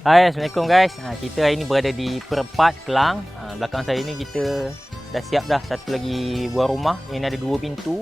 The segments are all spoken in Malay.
Hai, Assalamualaikum guys. Ha, kita hari ni berada di Perempat Kelang. Ha, belakang saya ni kita dah siap dah satu lagi buah rumah. Ini ada dua pintu.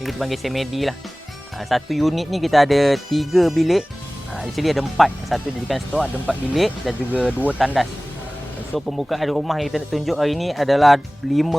Ini kita panggil semedi lah. Ha, satu unit ni kita ada tiga bilik. Ha, actually ada empat. Satu dijadikan store, ada empat bilik dan juga dua tandas. So pembukaan rumah yang kita nak tunjuk hari ni adalah 50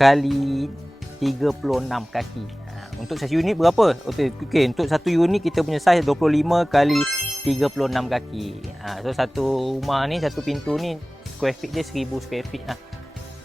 kali 36 kaki. Untuk saiz unit berapa? Okey, okay, untuk satu unit kita punya saiz 25 kali 36 kaki. Ha, so satu rumah ni, satu pintu ni square feet dia 1000 square feet lah.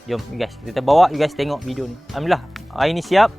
Jom guys, kita bawa you guys tengok video ni. Alhamdulillah, hari ni siap.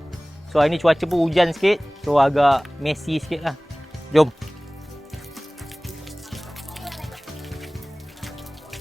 So hari ni cuaca pun hujan sikit. So agak messy sikit lah. Jom.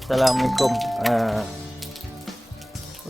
Assalamualaikum. Ha.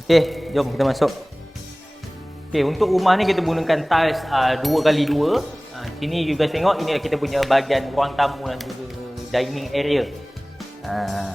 Okey, jom kita masuk. Okey, untuk rumah ni kita gunakan tiles uh, 2x2. Uh, sini you guys tengok ini kita punya bahagian ruang tamu dan juga dining area. Uh,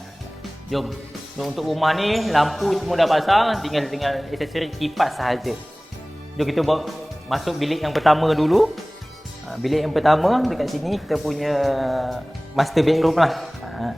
jom. So, untuk rumah ni lampu semua dah pasang, tinggal dengan aksesori kipas sahaja. Jom kita bawa masuk bilik yang pertama dulu. Uh, bilik yang pertama dekat sini kita punya master bedroom lah. Uh,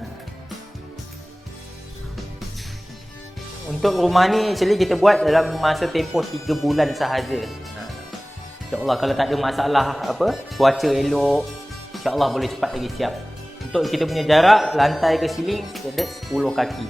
Untuk rumah ni actually kita buat dalam masa tempoh 3 bulan sahaja. Ha. InsyaAllah kalau tak ada masalah apa, cuaca elok, insyaAllah boleh cepat lagi siap. Untuk kita punya jarak lantai ke ceiling standard 10 kaki.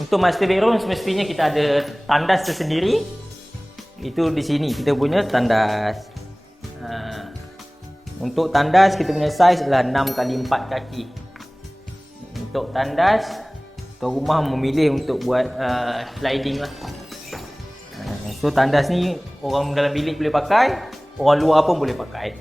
Untuk master bedroom semestinya kita ada tandas tersendiri. Itu di sini kita punya tandas. Ha. Untuk tandas kita punya saiz adalah 6 kali 4 kaki. Untuk tandas tuan rumah memilih untuk buat uh, sliding lah. Uh, so tandas ni orang dalam bilik boleh pakai, orang luar pun boleh pakai.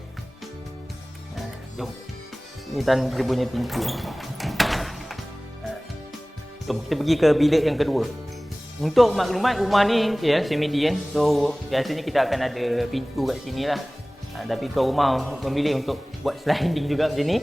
Uh. Ni tan dia punya pintu. Uh, jom kita pergi ke bilik yang kedua. Untuk maklumat rumah ni ya semedi kan. So biasanya kita akan ada pintu kat sini lah. Uh, tapi tuan rumah memilih untuk buat sliding juga macam ni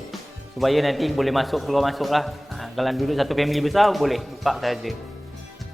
supaya nanti boleh masuk keluar masuk lah ha, kalau duduk satu family besar boleh. Buka saja.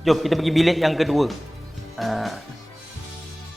Jom kita pergi bilik yang kedua. Ha,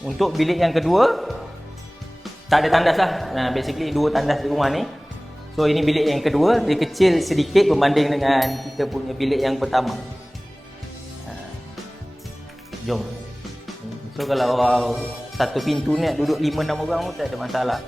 untuk bilik yang kedua tak ada tandas lah. Nah, basically dua tandas di rumah ni. So ini bilik yang kedua. Dia kecil sedikit berbanding dengan kita punya bilik yang pertama. Ha, jom. So kalau satu pintu ni duduk 5-6 orang pun tak ada masalah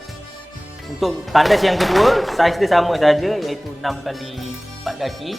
untuk tandas yang kedua, saiz dia sama saja iaitu 6 kali 4 kaki.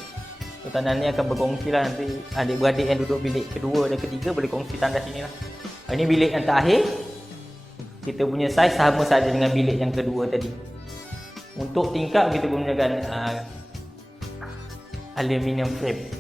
So, tandas ni akan berkongsi lah nanti adik-beradik yang duduk bilik kedua dan ketiga boleh kongsi tandas ini lah. Ini bilik yang terakhir. Kita punya saiz sama saja dengan bilik yang kedua tadi. Untuk tingkap kita gunakan uh, aluminium frame.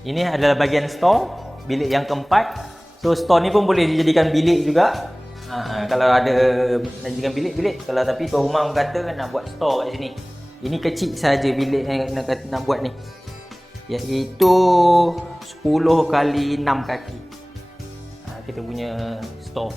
Ini adalah bahagian store, bilik yang keempat. So store ni pun boleh dijadikan bilik juga Ha, kalau ada nak jadikan bilik-bilik kalau tapi tuan rumah kata nak buat store kat sini. Ini kecil saja bilik yang nak nak buat ni. Iaitu 10 kali 6 kaki. Ha, kita punya store.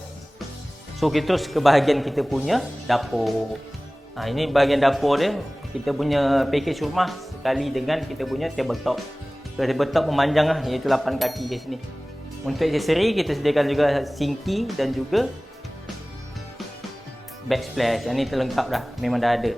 So kita terus ke bahagian kita punya dapur. Ha, ini bahagian dapur dia. Kita punya package rumah sekali dengan kita punya tabletop. So tabletop memanjang lah iaitu 8 kaki di sini. Untuk aksesori kita sediakan juga sinki dan juga backsplash yang ni terlengkap dah memang dah ada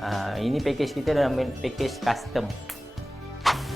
uh, ini package kita dalam package custom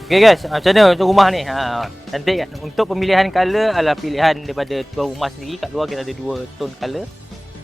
Okay guys, macam mana untuk rumah ni? Ha, cantik kan? Untuk pemilihan color adalah pilihan daripada tuan rumah sendiri. Kat luar kita ada dua tone color.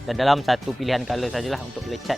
Dan dalam satu pilihan color sajalah untuk boleh cat.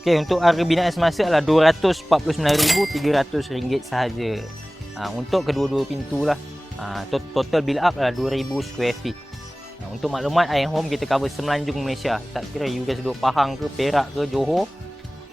Okay, untuk harga binaan semasa adalah RM249,300 sahaja. Ha, untuk kedua-dua pintu lah. Ha, total build up adalah 2,000 square feet. Untuk maklumat, Iron Home kita cover semenanjung Malaysia. Tak kira you guys duduk Pahang ke, Perak ke, Johor,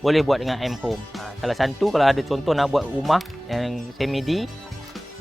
boleh buat dengan Iron Home. Ha, salah satu kalau ada contoh nak buat rumah yang semi-D,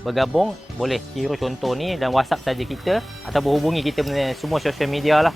bergabung, boleh kira contoh ni dan WhatsApp saja kita atau berhubungi kita semua social media lah.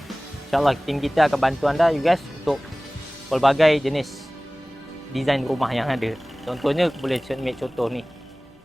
InsyaAllah tim kita akan bantu anda you guys untuk pelbagai jenis design rumah yang ada. Contohnya boleh make contoh ni.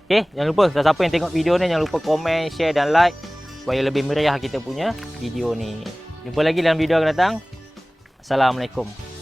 Okay, jangan lupa siapa yang tengok video ni jangan lupa komen, share dan like supaya lebih meriah kita punya video ni. Jumpa lagi dalam video akan datang. Assalamualaikum.